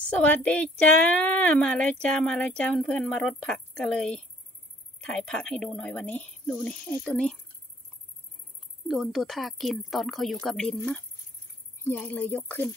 สวัสดีจ้า มาแล้วจ้า มาแล้วจ้าเพื่อนๆมารถผักก็เลย ถ่ายผักให้ดูหน่อยวันนี้ ดูนี่ไอ้ตัวนี้ โดนตัวทากินตอนเขาอยู่กับดินนะยายเลยยกขึ้น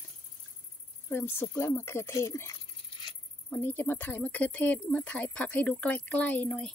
เริ่มสุกแล้วมะเขือเทศ วันนี้จะมาถ่ายมะเขือเทศ มาถ่ายผักให้ดูใกล้ๆหน่อย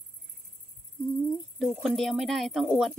ดูคนเดียวไม่ได้ต้องอวด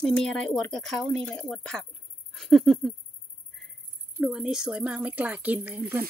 ไม่มีอะไรอวดกับเขานี่แหละอวดผัก ดูอันนี้สวยมากไม่กล้ากินเลยเพื่อน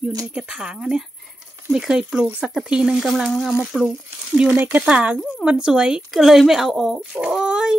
อยู่ในกระถางอันเนี้ยไม่เคยปลูกสักทีหนึ่งกำลังเอามาปลูก อยู่ในกระถางมันสวยก็เลยไม่เอาออก โอ้ย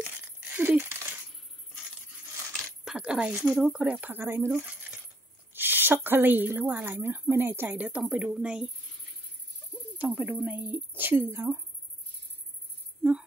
ดูดิผักอะไรไม่รู้เขาเรียกผักอะไรไม่รู้ช็อกโกแลตหรือว่าอะไรไม่รู้ไม่แน่ใจเดี๋ยวต้องไปดูใน ต้องไปดูในชื่อเขาเนาะ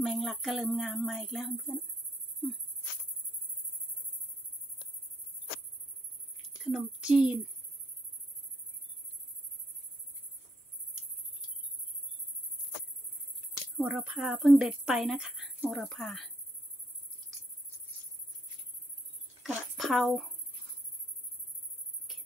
แมงลักก็เริ่มงามมาอีกแล้วเพื่อน นมจีน โหระพาเพิ่งเด็ดไปนะคะโหระพากระเพรา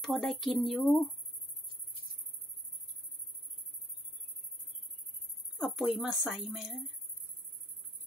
พอได้กินอยู่ เอาปุ๋ยมาใส่ไหมล่ะ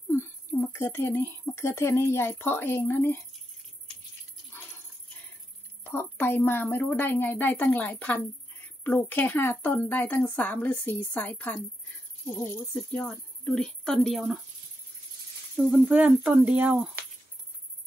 อืมมะเขือเทศนี่มะเขือเทศนี่ยายเพาะเองนะเนี่ยาะไปมาไม่รู้ได้ไงได้ตั้งหลายพัน ปลูกแค่ห้าต้นได้ตั้งสามหรือสี่สายพันธุ์โอ้โห สุดยอด ดูดิ ต้นเดียวเนาะ ดูเพื่อนๆ ต้นเดียว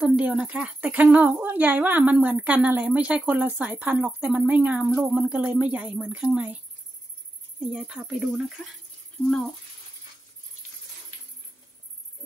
ต้นเดียวนะคะ แต่ข้างนอกยายว่ามันเหมือนกันนั่นแหละ ไม่ใช่คนละสายพันธุ์หรอก แต่มันไม่งามโลกมันก็เลยไม่ใหญ่เหมือนข้างในยายพาไปดูนะคะ ข้างนอก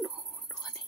ดูดูอันนี่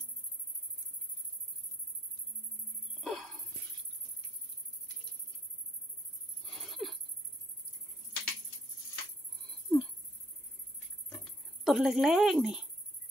ต้นเล็กๆนี่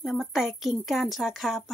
แล้วมาแตกกิ่งก้านสาขาไป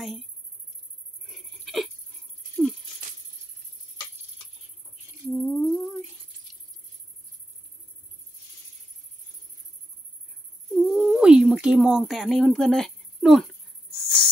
อุ้ยเมื่อกี้มองแต่อันนี้เพื่อนๆเลยนู่น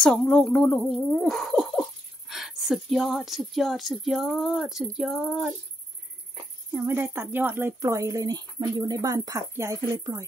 สองโลกนู่นโอ้โหสุดยอด สุดยอด สุดยอด สุดยอด ยังไม่ได้ตัดยอดเลยปล่อยเลยนี่ มันอยู่ในบ้านผักยายก็เลยปล่อย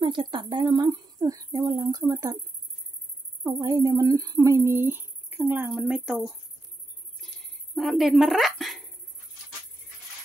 น่าจะตัดได้แล้วมั้ง เออเดี๋ยววันหลังเข้ามาตัด เอาไว้เนี่ยมันไม่มีข้างล่างมันไม่โต มาอัปเดตมาระ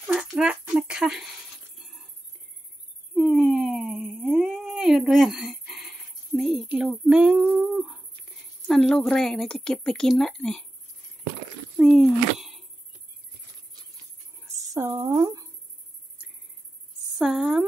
มาระนะคะเอ้ยเพื่อนนี่อีกลูกหนึงนั่นลูกแรกเดี๋ยจะเก็บไปกินละนี่นี่สองสาม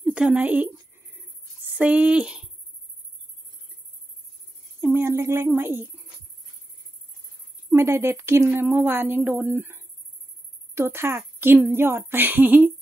อยู่ แถวไหนอีกสี่ยังมีอันเล็กๆมาอีก ไม่ได้เด็ดกินเมื่อวานยังโดน ตัวทากกินยอดไป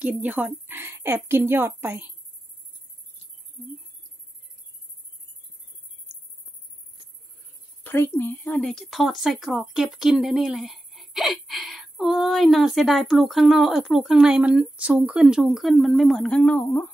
กินยอด แอบกินยอดไป พริกเนี่ยเดี๋ยวจะทอดใส่กรอกเก็บกินเดี๋ยวนี้เลยโอ้ยน่าเสียดายปลูกข้างนอกเออปลูกข้างในมันสูงขึ้นสูงขึ้นมันไม่เหมือนข้างนอกเนาะ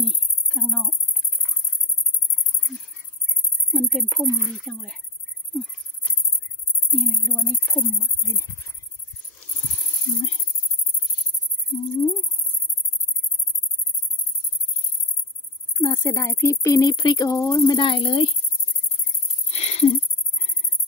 นี่ข้างนอก มันเป็นพุ่มดีจังเลย นี่เลยดูนนี้พุ่มมากเลยเนี่ยเห็นไหมน่าเสียดายพี่ปีนี้พริกโอ้ยไม่ได้เลย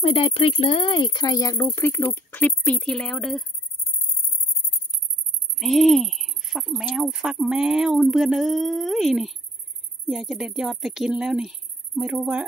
ไม่ได้พริกเลย ใครอยากดูพริกดูคลิปปีที่แล้วเด้อนี่ ฝักแมวฝักแมวเพื่อนเอ้ยนี่อยากจะเด็ดยอดไปกินแล้วนี่ ไม่รู้ว่า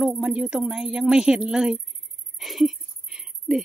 ลูกมันอยู่ตรงไหนยังไม่เห็นเลยดิ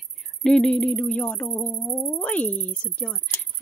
ดีดีดีดูยอดโอ้ยสุดยอด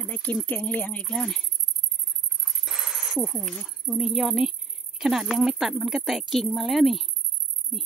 ได้กินแกงเลียงอีกแล้วเนี่ยโอ้โหดูนี่ยอดนี่ขนาดยังไม่ตัดมันก็แตกกิ่งมาแล้วนี่ นี่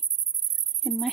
เห็นไหม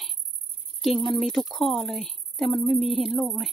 กิ่งมันมีทุกข้อเลย แต่มันไม่มีเห็นลูกเลย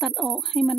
ตัดออกให้มัน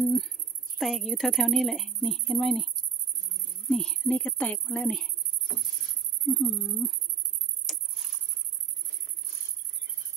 แตกอยู่แถวๆนี้แหละ นี่เห็นไหมนี่ นี่ อันนี้ก็แตกมาแล้วนี่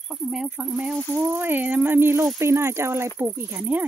ฝักแมวฝักแมวโอ้ยมันมีลูกปีหน้าจะเอาอะไรปลูกอีกอะเนี่ย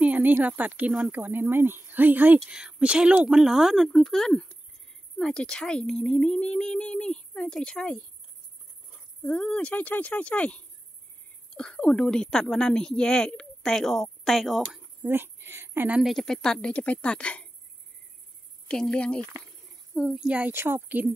นี่อันนี้เราตัดกินวันก่อนเห็นไหมนี่ เฮ้ยเฮ้ยไม่ใช่ลูกมันเหรอนั่นเพื่อนน่าจะใช่ นี่นี่นี่นี่นี่นี่นี่น่าจะใช่ เออ ใช่ใช่ใช่ใช่โอ้ดูดิ ตัดวันนั้นนี่ แยก แตกออก แตกออก เฮ้ยไอ้นั้นเดี๋ยวจะไปตัดเดี๋ยวจะไปตัด แกงเลียงอีกยายชอบกิน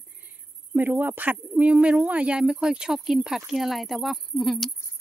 ไม่รู้ว่าผัดไม่ไม่รู้ว่ายายไม่ค่อยชอบกินผัดกินอะไร แต่ว่า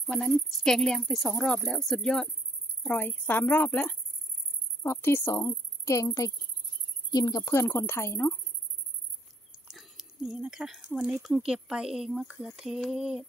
วันนั้นแกงเลียงไปสองรอบแล้ว สุดยอดอร่อยสามรอบแล้ว รอบที่สองแกงไปกินกับเพื่อนคนไทยเนาะนี่นะคะ วันนี้เพิ่งเก็บไปเองมะเขือเทศ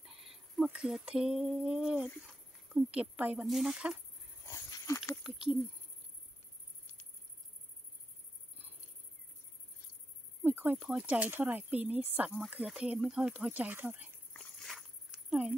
มะเขือเทศ เพิ่งเก็บไปวันนี้นะคะ เก็บไปกิน ไม่ค่อยพอใจเท่าไหร่ปีนี้สั่งมะเขือเทศไม่ค่อยพอใจเท่าไหร่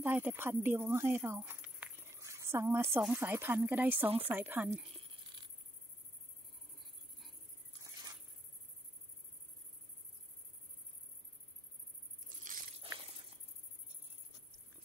ได้แต่พันเดียวมาให้เรา สั่งมาสองสายพันธุ์ก็ได้สองสายพันธุ์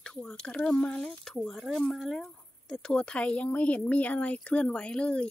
ถั่วก็เริ่มมาแล้ว ถั่วเริ่มมาแล้ว แต่ถั่วไทยยังไม่เห็นมีอะไรเคลื่อนไหวเลย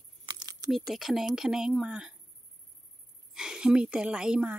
มีแต่แขนงแขนงมา มีแต่ไหลมา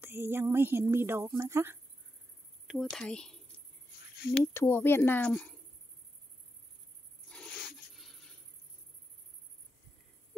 แต่ยังไม่เห็นมีดอกนะคะถั่วไทยอันนี้ถั่วเวียดนาม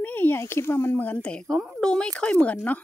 นี่ยายคิดว่ามันเหมือนแต่ก็ดูไม่ค่อยเหมือนเนาะ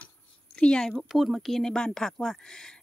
ที่ยายพูดเมื่อกี้ในบ้านผักว่า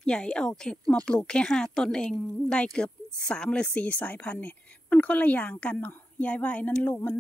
ใหญ่เอาแค่มาปลูกแค่ห้าต้นเองได้เกือบสามหรือสี่สายพันธุ์เนี่ย มันคนละอย่างกันเนาะยายว่าไอ้นั้นลูกมัน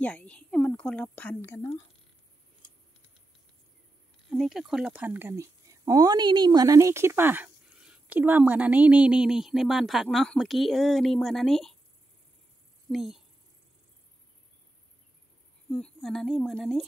ใหญ่มันคนละพันกันเนาะอันนี้ก็คนละพันกันนี่อ๋อนี่นี่เหมือนอันนี้คิดว่า คิดว่าเหมือนอันนี้นี่นี่นี่ในบ้านผักเนาะเมื่อกี้เออนี่เหมือนอันนี้ นี่เหมือนอันนี้เหมือนอันนี้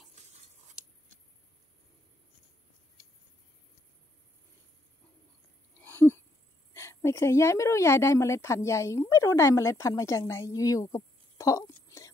ไม่เคยยายไม่รู้ยายได้เมล็ดพันธุ์ใหญ่ไม่รู้ได้เมล็ดพันธุ์มาจากไหน อยู่ๆก็เพาะ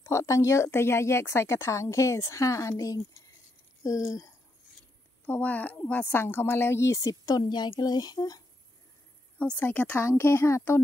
เพาะตั้งเยอะแต่ยายแยกใส่กระถางแค่ห้าอันเองเออเพราะว่าว่าสั่งเขามาแล้วยี่สิบต้นยายก็เลยเอาใส่กระถางแค่ห้าต้น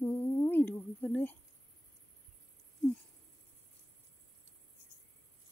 อุ้ยดูเพื่อนเลย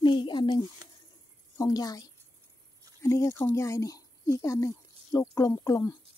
นี่อีกอันหนึ่งของยาย อันนี้ก็ของยายนี่ อีกอันหนึ่งลูกกลมๆ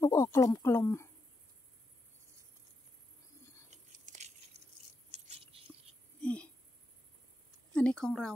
ลูกออกกลมๆนี่ อันนี้ของเรา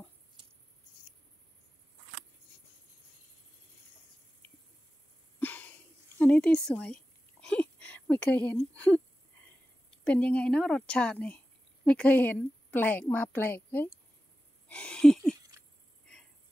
อันนี้ที่สวย ไม่เคยเห็น เป็นยังไงเนาะรสชาตินี่ ไม่เคยเห็น แปลกมาแปลกเฮ้ย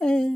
เออ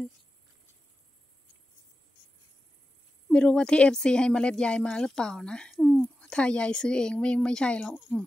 ไม่รู้ว่าที่เอฟซีให้เมล็ดยายมาหรือเปล่านะอืมถ้ายายซื้อเองไม่ไม่ใช่หรอกอืม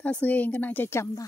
ถ้าซื้อเองก็น่าจะจำได้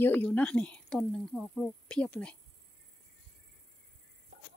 เยอะอยู่นะนี่ต้นหนึ่งออกลูกเพียบเลย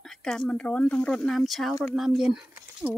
อากาศมันร้อนต้งรดน้ำเช้ารดน้ำเย็นโอ้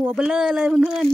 หัวเบลอเลยเพื่อน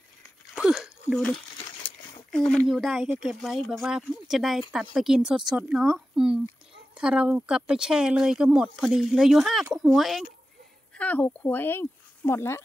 ๆพึดูดิเออมันอยู่ได้ก็เก็บไว้แบบว่าจะได้ตัดไปกินสดๆเนาะอืม ถ้าเรากลับไปแช่เลยก็หมดพอดีเลยอยู่ห้าหัวเอง ห้าหกหัวเอง หมดละ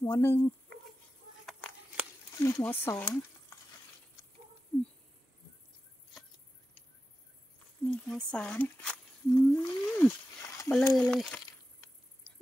หัวหนึ่งมีหัวสองมนี่หัวสามอืมเบลอเลย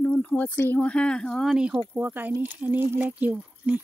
นู่นหัวสี่หัวห้าอ๋อ นี่หกหัวไก่นี่ อันนี้เล็กอยู่ นี่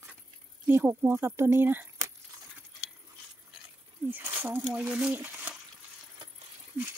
นี่หกหัวกับตัวนี้นะ นี่สองหัวอยู่นี่อืม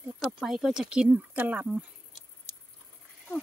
เดี๋ยวต่อไปก็จะกินกระหล่ำ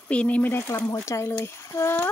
ปีนี้ไม่ได้กลัมหัวใจเลย เออ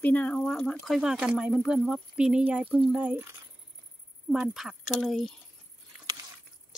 ปีหน้าเอาว่าว่าค่อยว่ากันใหม่เพื่อนๆว่าปีนี้ยายเพิ่งได้บ้านผักก็เลย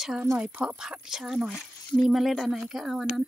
ช้าหน่อยเพาะผักช้าหน่อย มีเมล็ดอันไหนก็เอาอันนั้น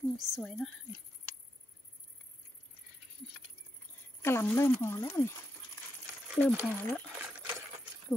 อืมสวยเนอะกระหลำเริ่มห่อแล้วนี่เริ่มห่อแล้วดู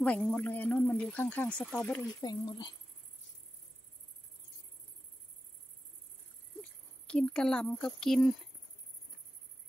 แหว่งหมดเลยอันนู้นมันอยู่ข้างๆสตรอเบอรี่แหว่งหมดเลย กินกระหล่ำกับกิน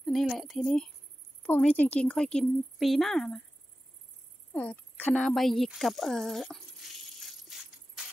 อันนี้แหละทีนี้ พวกนี้จริงๆ ค่อยกินปีหน้านะเอ่อคณะใบหยิกกับเอ่อ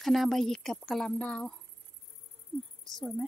คณะใบหยิกกับกระหล่ำดาว สวยไหม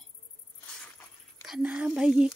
คณะใบหยิก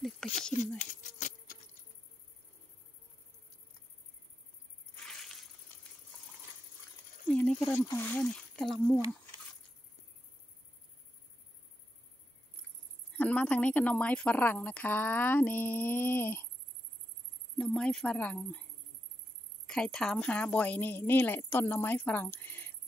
เด็กไปกินหน่อยนี่อันนี้ก็เริ่มหอแล้วนี่กระหลำม่วง หันมาทางนี้ก็หน่อไม้ฝรั่งนะคะ นี่หน่อไม้ฝรั่ง ใครถามหาบ่อยนี่ นี่แหละต้นหน่อไม้ฝรั่ง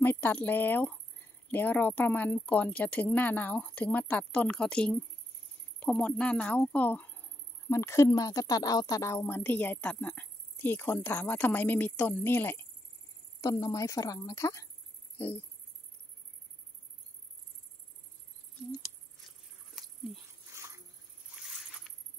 ไม่ตัดแล้ว เดี๋ยวรอประมาณก่อนจะถึงหน้าหนาว ถึงมาตัดต้นเขาทิ้ง พอหมดหน้าหนาวก็ มันขึ้นมาก็ตัดเอาตัดเอาเหมือนที่ยายตัดน่ะ ที่คนถามว่าทำไมไม่มีต้นนี่แหละ ต้นหน่อไม้ฝรั่งนะคะเออ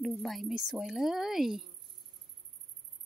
ดูใบไม่สวยเลย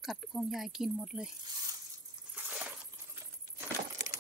กัดของยายกินหมดเลย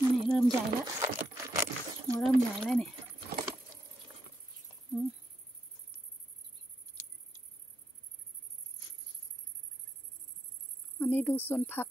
นี่เริ่มใหญ่แล้วเริ่มใหญ่แล้วเนี่ยอันนี้ดูสวนผัก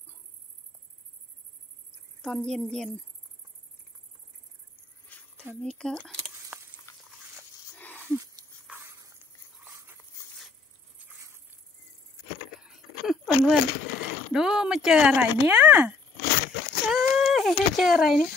ตอนเย็นเย็นแถวนี้ก็ เพื่อนูมาเจออะไรเนี่ยเอ้ยมาเจออะไรเนี่ย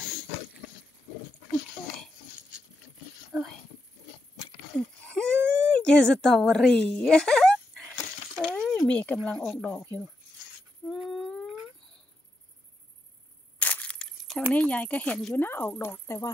เจอสตรอเบอรี่เอ้ยมีกำลังออกดอกอยู่แถวนี้ยายก็เห็นอยู่นะออกดอกแต่ว่า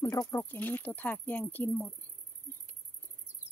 มันรกๆอย่างนี้ตัวทากแย่งกินหมด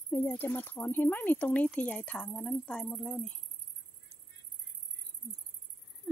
แล้วยายจะมาถอนเห็นไหมนี่ตรงนี้ที่ยายถางวันนั้นตายหมดแล้วนี่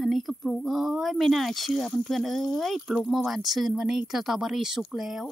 อันนี้ก็ปลูกเอ้ยไม่น่าเชื่อเพื่อนๆเอ้ยปลูกเมื่อวานซืนวันนี้สตรอเบอรี่สุกแล้ว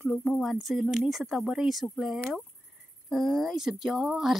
ปลูกเมื่อวานซืนวันนี้สตรอเบอรี่สุกแล้ว เอ้ยสุดยอด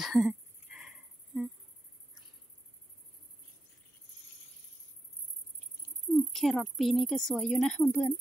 แครอทปีนี้ก็สวยอยู่นะเพื่อน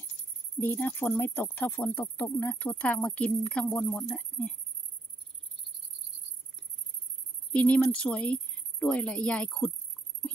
ๆดีนะฝนไม่ตก ถ้าฝนตกตกนะทั่วทางมากินข้างบนหมดนะเนี่ยปีนี้มันสวย ด้วยแหละยายขุด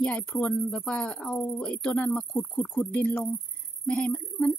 ยายพรวนแบบว่าเอาไอ้ตัวนั้นมาขุดขุดขุดดินลง ไม่ให้มันมัน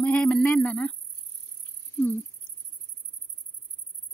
ไม่ให้มันแน่นนะนะ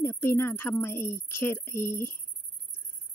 เดี๋ยวปีหน้าทำใหม่ไอ้เคสไอ้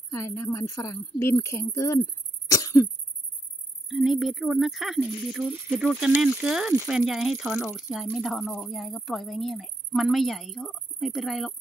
อะไรนะมันฝรั่งดินแข็งเกิน อันนี้บีทรูทนะคะนี่บีทรูทบีทรูทก็แน่นเกิน แฟนยายให้ถอนออกยายไม่ถอนออกยายก็ปล่อยไว้เงี้ยแหละมันไม่ใหญ่ก็ไม่เป็นไรหรอก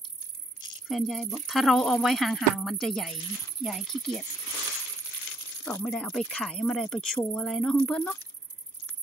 แฟนยายบอกถ้าเราเอาไว้ห่างๆมันจะใหญ่ใหญ่ขี้เกียจเราไม่ได้เอาไปขายไม่ได้ไปโชว์อะไรเนาะเพื่อนๆเนาะ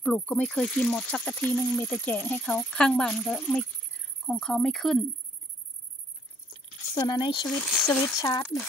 ปลูกก็ไม่เคยกินหมดสักทีนึงมีแต่แจกให้เขาข้างบ้านก็ไม่ของเขาไม่ขึ้น ส่วนอันในสวิตสวิตชาร์ตเนี่ย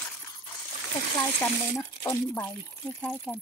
คล้ายๆกันเลยนะต้นใบคล้ายๆกัน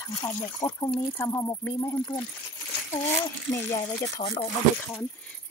ทำห่อหมกโอ้พรุ่งนี้ทำห่อหมกดีไหมเพื่อนๆโอ้ยนี่ยายไว้จะถอนออกมาไปถอน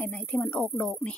ไหนๆที่มันออกดอกนี่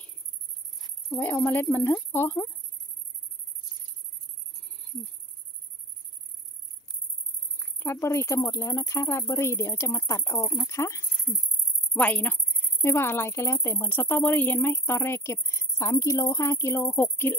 ไว้เอามาเล็ดมันฮะอ๋อฮะราดเบอรี่ก็หมดแล้วนะคะ ราดเบอรี่เดี๋ยวจะมาตัดออกนะคะไวเนาะไม่ว่าอะไรก็แล้วแต่เหมือนสตรอเบอรี่เห็นไหมตอนแรกเก็บสามกิโลห้ากิโลหกกิโล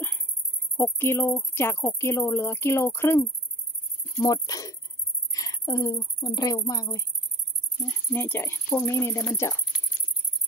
หกกิโลจากหกกิโลเหลือกิโลครึ่ง หมด เออ มันเร็วมากเลยนะแน่ใจ พวกนี้เนี่ยเดี๋ยวมันจะ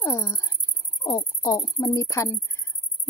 เอ่อออกออกมันมีพัน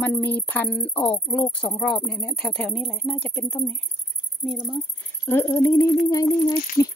มันมีพันออกลูกสองรอบเนี่ยเนี่ยแถวแถวนี้แหละน่าจะเป็นต้นนี้นี่ละมั้งเออเออนี่นี่นี่ไงนี่ไงนี่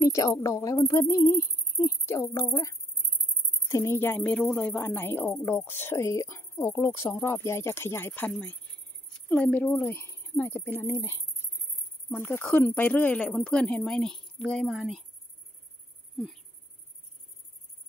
นี่จะออกดอกแล้วเพื่อนๆนี่นี่นี่จะออกดอกแล้ว ทีนี้ยายไม่รู้เลยว่าอันไหนออกดอกเออออกลูกสองรอบยายจะขยายพันธุ์ใหม่ เลยไม่รู้เลย น่าจะเป็นอันนี้เลยมันก็ขึ้นไปเรื่อยแหละเพื่อนๆเห็นไหมนี่เรื่อยมานี่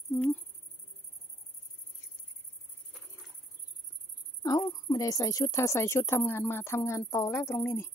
อืม เอาไม่ได้ใส่ชุดถ้าใส่ชุดทำงานมาทำงานต่อแล้วตรงนี้นี่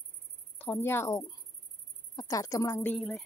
ถอนหญ้าออก อากาศกำลังดีเลย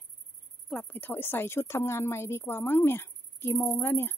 กลับไปถอยใส่ชุดทำงานใหม่ดีกว่ามั้งเนี่ย กี่โมงแล้วเนี่ย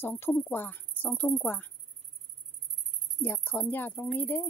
สองทุ่มกว่าสองทุ่มกว่า อยากถอนหญ้าตรงนี้เด้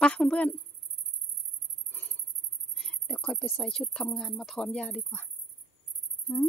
ปะเพื่อนๆเดี๋ยวค่อยไปใส่ชุดทำงานมาถอนหญ้าดีกว่าอืม